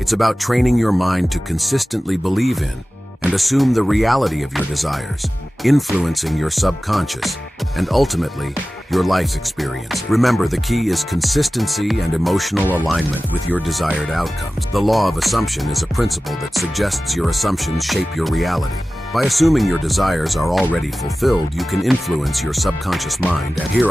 It's about training your mind to consistently believe in and assume the reality of your desires, influencing your subconscious, and ultimately, your life's experience. Remember, the key is consistency and emotional alignment with your desired outcomes. The law of assumption is a principle that suggests your assumptions shape your reality. By assuming your desires are already fulfilled, you can influence your subconscious mind, and here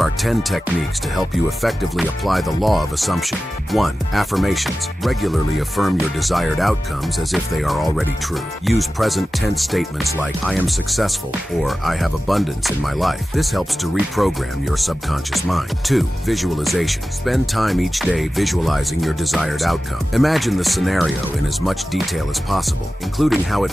are 10 techniques to help you effectively apply the law of assumption. 1. Affirmations. Regularly affirm your desired outcomes as if they are already true. Use present tense statements like, I am successful, or I have abundance in my life. This helps to reprogram your subconscious mind. 2. Visualization. Spend time each day visualizing your desired outcome. Imagine the scenario in as much detail as possible, including how it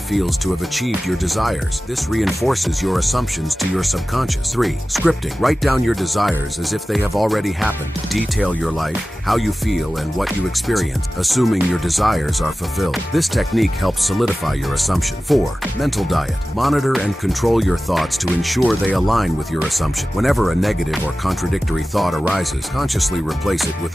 feels to have achieved your desire desires. This reinforces your assumptions to your subconscious. 3. Scripting. Write down your desires as if they have already happened. Detail your life, how you feel, and what you experience, assuming your desires are fulfilled. This technique helps solidify your assumption. 4. Mental diet. Monitor and control your thoughts to ensure they align with your assumption. Whenever a negative or contradictory thought arises, consciously replace it with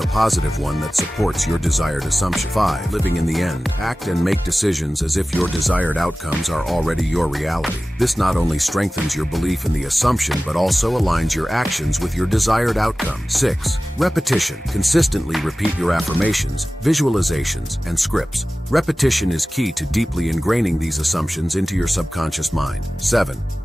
a positive one that supports your desired assumption. 5. Living in the end. Act and make decisions as if your desired outcomes are already your reality. This not only strengthens your belief in the assumption, but also aligns your actions with your desired outcome. 6. Repetition. Consistently repeat your affirmations, visualizations, and scripts. Repetition is key to deeply ingraining these assumptions into your subconscious mind. 7.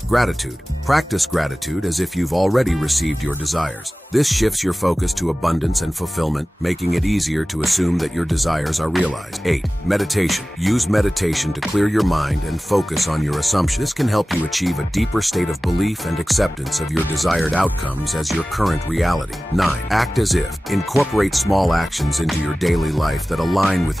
Gratitude. Practice gratitude as if you've already received your desires. This shifts your focus to abundance and fulfillment, making it easier to assume that your desires are realized. 8. Meditation. Use meditation to clear your mind and focus on your assumption. This can help you achieve a deeper state of belief and acceptance of your desired outcomes as your current reality. 9. Act as if. Incorporate small actions into your daily life that align with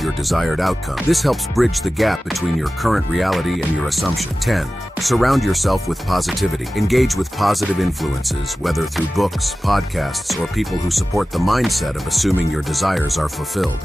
your desired outcome. This helps bridge the gap between your current reality and your assumption. 10. Surround yourself with positivity. Engage with positive influences, whether through books, podcasts, or people who support the mindset of assuming your desires are fulfilled.